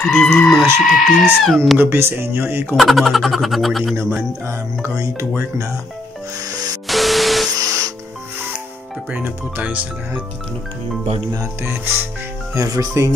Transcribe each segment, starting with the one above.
Good evening mga shipapings. Kung gabi sa inyo, eh kung umaga, good morning naman. I'm going to work na. Prepare na po tayo sa lahat. Dito na po yung bag natin. Everything.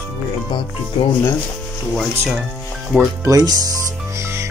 So we're about to go na towards sa workplace.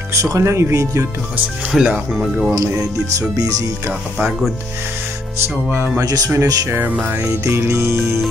Gusto ko lang i-video to kasi wala akong magawa may edit. So busy, kakapagod. So um, I just wanna share my daily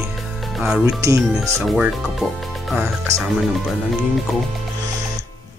uh, routine sa work ko po uh, kasama ng palangging ko.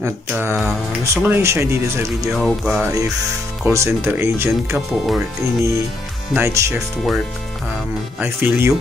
At uh, gusto ko lang i-share dito sa video. Hope uh, if call center agent ka po or any night shift work, um, I feel you.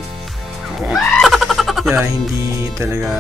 yeah, hindi talaga,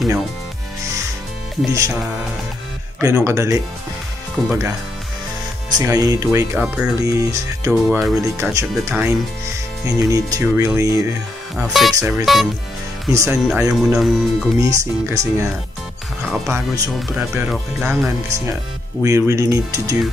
you know, hindi siya ganun kadali. Kumbaga, kasi nga you need to wake up early to uh, really catch up the time and you need to really uh, fix everything minsan ayaw mo nang gumising kasi nga kakapagod sobra pero kailangan kasi nga we really need to do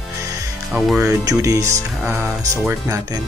our duties uh, sa work natin.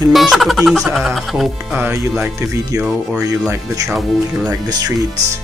And mga shipapings, uh, hope uh, you like the video or you like the travel, you like the streets.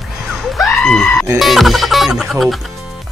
And, and, and hope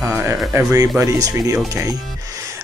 uh, everybody is really okay.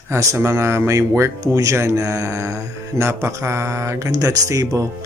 Uh, sa mga may work po dyan na uh, napakaganda at stable,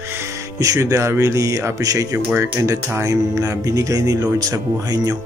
you should uh, really appreciate your work and the time na binigay ni Lord sa buhay nyo.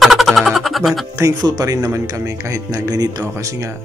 At, uh, but thankful pa rin naman kami kahit na ganito kasi nga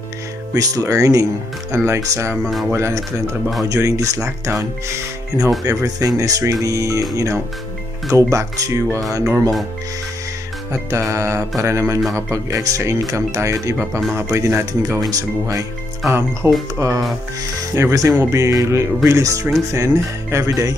we're still earning. Unlike sa mga wala na talagang trabaho during this lockdown. And hope everything is really, you know, go back to uh, normal. At uh, para naman makapag extra income tayo at iba pa mga pwede natin gawin sa buhay um, hope uh, everything will be re- really strengthened every day.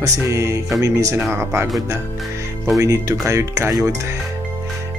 Kasi kami minsan nakakapagod na but we need to kayod-kayod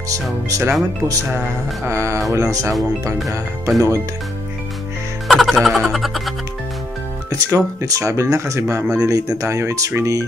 so salamat po sa uh, walang sawang pagpanood uh, at uh, let's go. Let's travel na kasi ma- malilate na tayo. It's really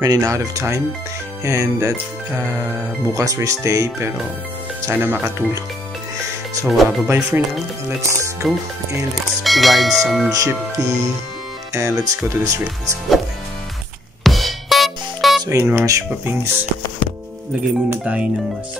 running out of time. And that uh, bukas we stay pero sana makatulog So, uh, bye-bye for now. Let's go and let's ride some jeepney and let's go to the street. Let's go. So, ayun mga shipapings. Lagay muna tayo ng mask.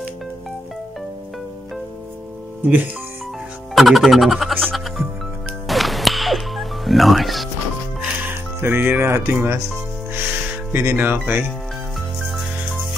Lagay tayo ng mask. nice. Sarili na ating mask. Hindi na okay.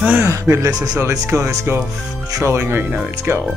Ah, good lesson. So, let's go. Let's go. Trolling right now. Let's go.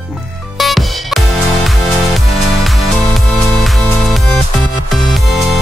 So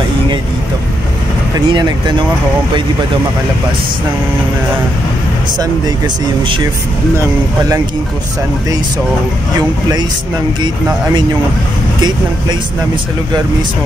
maingay dito. Kanina nagtanong ako kung pwede ba daw makalabas ng uh, Sunday kasi yung shift ng palangking ko Sunday. So yung place ng gate na, I mean yung gate ng place namin sa lugar mismo,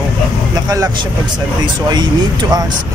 nakalock siya pag Sunday. So I need to ask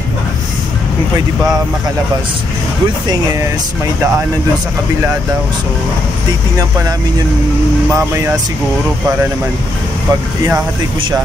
kung pwede ba makalabas. Good thing is, may daanan dun sa kabila daw. So, titingnan pa namin yun mamaya siguro para naman pag ihahatay ko siya,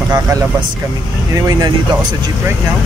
makakalabas kami. Anyway, nandito ako sa jeep right now.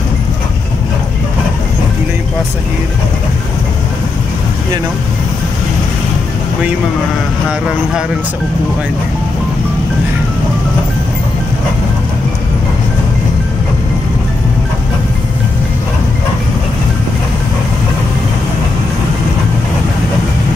Tila yung pasahero. Yan o. May mga harang-harang sa upuan.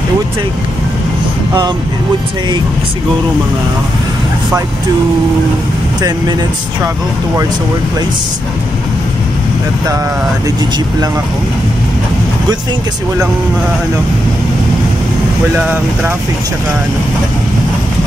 it would take um, it would take siguro mga 5 to 10 minutes travel towards the workplace at uh, nag-jeep lang ako good thing kasi walang uh, ano walang traffic tsaka ano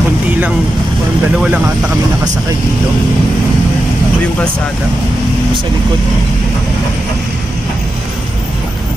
kunti lang, parang dalawa lang ata kami nakasakay dito. Ito yung kalsada sa likod.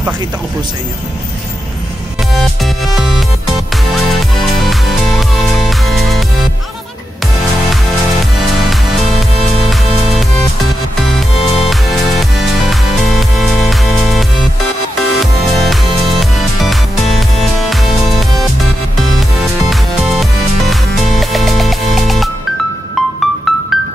Papakita ko po sa inyo.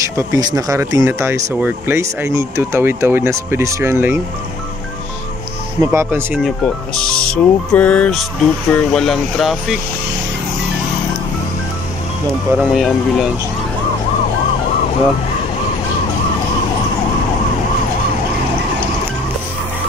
Mga shipapings, nakarating na tayo sa workplace. I need to tawid-tawid na sa pedestrian lane. Mapapansin nyo po, super duper walang traffic. Lang parang may ambulance. Diba?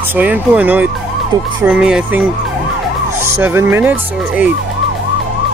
So ayan po, ano, it took for me, I think, 7 minutes or 8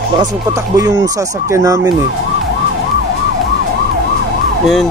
Lakas magpatakbo yung sasakyan namin eh. Yan.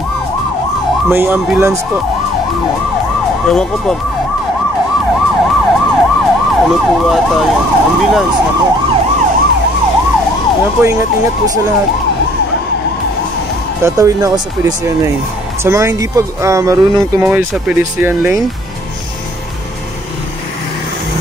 May ambulance po. Ewan ko po. Ano po ata yan? Ambulance na po. Yan po, ingat-ingat po sa lahat. Tatawid na ako sa pedestrian lane. Sa mga hindi pa ah, marunong tumawid sa pedestrian lane,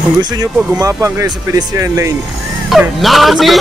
kung gusto nyo po, gumapang kayo sa pedestrian lane. Nani?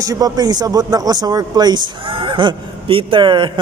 Mga shipaping, sabot na ko sa workplace. Peter,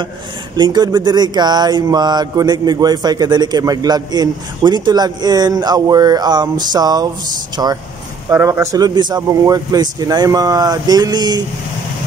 lingkod mo diri kay mag-connect mig wifi kadali kay mag-log in. We need to log in our um, selves, char, para makasulod bi sa among workplace kina mga daily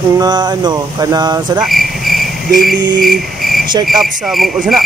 nga ano kana sana daily check up sa among sana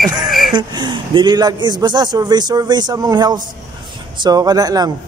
daily log is basta survey survey sa among health. So kana lang.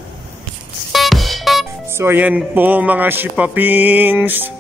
So ayan po mga shipapings.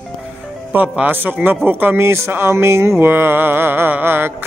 Papasok na po kami sa aming work.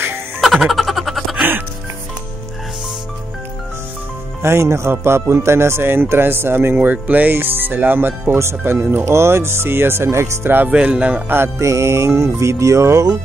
Ay, nakapapunta na sa entrance sa aming workplace. Salamat po sa panunood. See you sa next travel ng ating video.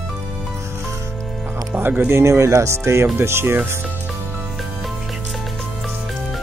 Nakapagod anyway, last day of the shift.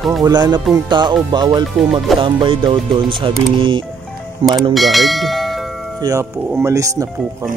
Ko, wala na pong tao, bawal po magtambay daw doon, sabi ni Manong Guard. Kaya po umalis na po kami.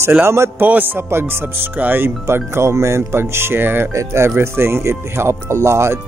Salamat po sa pag-subscribe, pag-comment, pag-share, and everything. It helped a lot.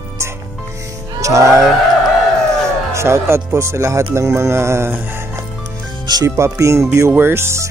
Char. Shoutout po sa lahat ng mga Shipa Ping viewers.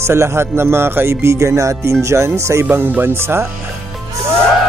Sa lahat ng mga kaibigan natin dyan sa ibang bansa.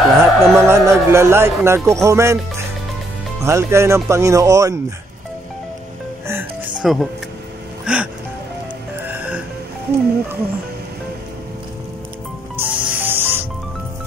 Lahat ng mga nagla-like, nagko-comment. Mahal kayo ng Panginoon. So,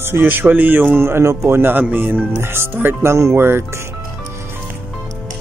So usually yung ano po namin, start ng work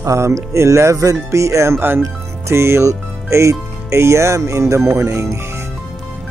um, 11 p.m. until 8 a.m. in the morning.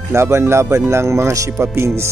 Laban-laban lang mga shipapings.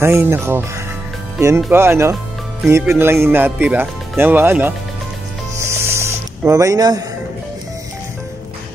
Ay nako. Yan pa ano? Ngipin na lang yung natira. Yan ba ano? Mabay na.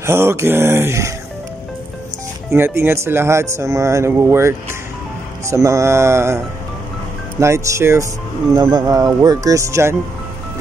Okay. Ingat-ingat sa lahat sa mga nagwo-work, sa mga night shift na mga workers dyan.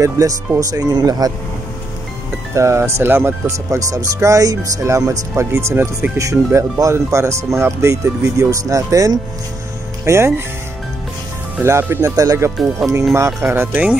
God bless po sa inyong lahat. At uh, salamat po sa pag-subscribe. Salamat sa pag-hit sa notification bell button para sa mga updated videos natin. Ayan. Malapit na talaga po kaming makarating.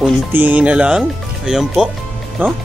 Kunti na lang. Ayan po. No?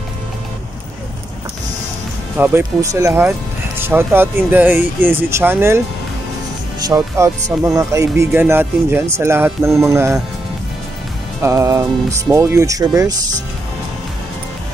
Babay po sa lahat. Shout out in the Easy Channel. Shout out sa mga kaibigan natin dyan, sa lahat ng mga um, small YouTubers.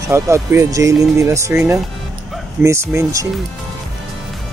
Shout out Kuya Jaylin De La Miss Minchin,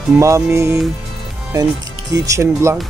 Mommy and Kitchen Blanc.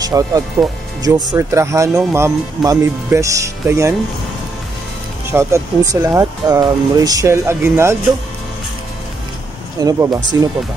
Shout out po Jofer Trajano, Mam Mami Besh Dayan. Shout out po sa lahat. Um, Rachel Aguinaldo. Ano pa ba? Sino pa ba?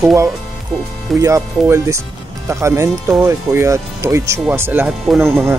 Kuya, Ku, Kuya Powell Destacamento, eh, Kuya Toy Chua, sa lahat po ng mga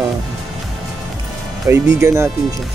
uh, kaibigan natin dyan.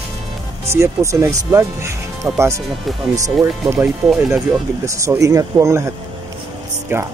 See po sa next vlog. Papasok na po kami sa work. Bye-bye po. I love you all. God. So, ingat po ang lahat. Let's go.